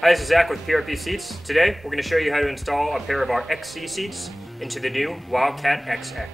Hi, this is Zack with PRP Seats. Today, we're going to show you how to install a pair of our XC seats into the new Wildcat XX.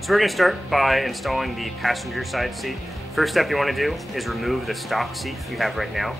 So we're going to start by installing the passenger side seat. First step you want to do is remove the stock seat you have right now.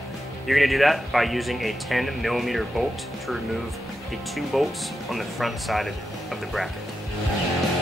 You're going to do that by using a 10 millimeter bolt to remove the two bolts on the front side of the bracket.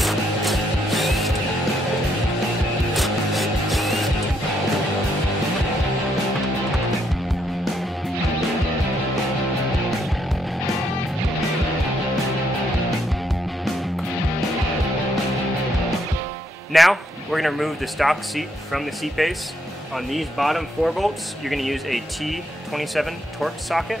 Now, we're to remove the stock seat from the seat base. On these bottom four bolts, you're to use a T27 Torx socket.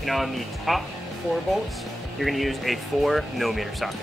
And on the top four bolts, you're to use a 4 millimeter socket.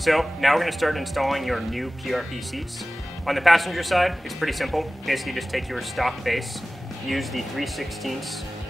So now we're going to start installing your new PRP seats. On the passenger side, it's pretty simple. Basically just take your stock base, use the 3 16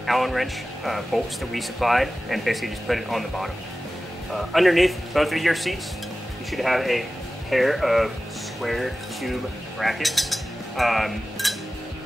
Allen wrench uh, bolts that we supplied, and basically just put it on the bottom. Uh, underneath both of your seats, you should have a pair of square tube brackets. Um,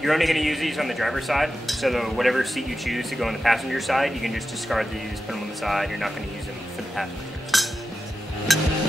you're only going to use these on the driver's side, so the, whatever seat you choose to go on the passenger side, you can just discard these, put them on the side. You're not going to use them for the passenger.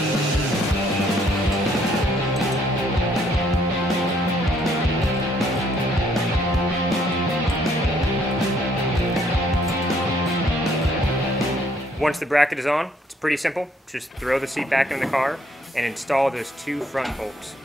Once the bracket is on, it's pretty simple. Just throw the seat back in the car and install those two front bolts.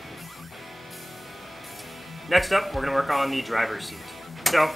Next up, we're gonna work on the driver's seat. So,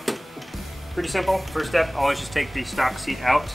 pretty simple. First step, always just take the stock seat out.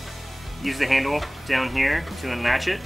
Use the handle down here to unlatch it.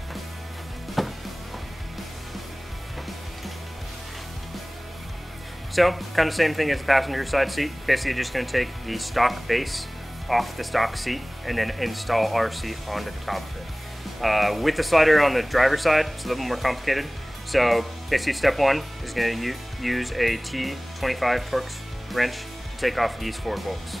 So, kind of same thing as the passenger side seat. Basically, just going to take the stock base off the stock seat and then install our seat onto the top of it. Uh, with the slider on the driver's side, it's a little more complicated. So basically step one is going to use a T25 Torx wrench to take off these four bolts.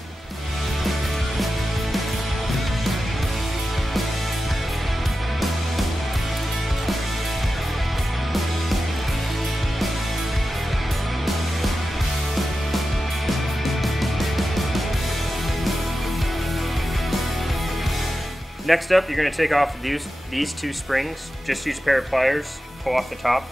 Next up, you're going to take off these, these two springs. Just use a pair of pliers, pull off the top.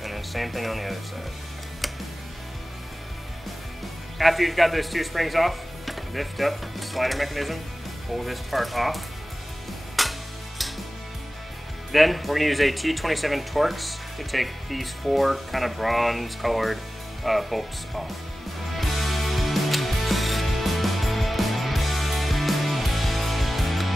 And then same thing on the other side. After you've got those two springs off, lift up the slider mechanism, pull this part off. Then we're going to use a T27 Torx to take these four kind of bronze colored uh, bolts off.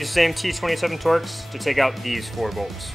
The same T27 Torx to take out these four bolts.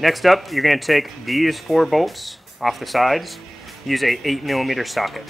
Next up, you're going to take these four bolts off the sides, use a 8 millimeter socket.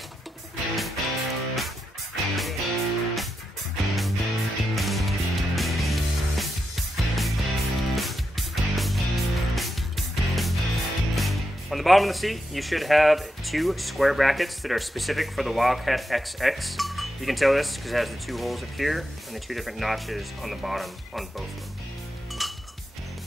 On the bottom of the seat, you should have two square brackets that are specific for the Wildcat XX. You can tell this because it has the two holes up here and the two different notches on the bottom on both of them.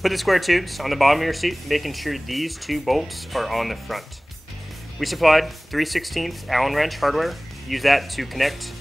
Put the square tubes on the bottom of your seat, making sure these two bolts are on the front. We supplied 3 16 Allen wrench hardware. Use that to connect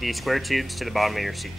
the square tubes to the bottom of your seat.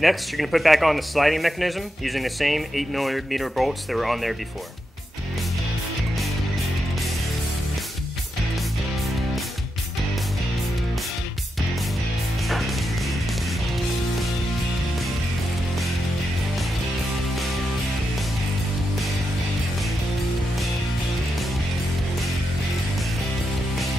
Next, you're going to put back on the sliding mechanism using the same 8mm bolts that were on there before.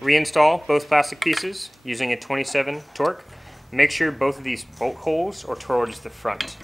Reinstall both plastic pieces using a 27 Torx. Make sure both of these bolt holes are towards the front.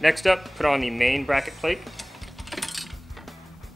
Next up, put on the main bracket plate.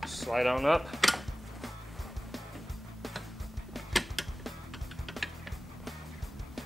Slide on up.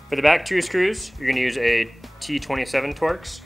For the back two screws, you're going to use a T27 Torx.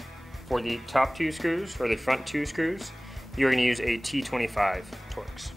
For the top two screws, or the front two screws, you're going to use a T25 Torx.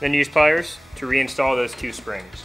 Then use pliers to reinstall those two springs.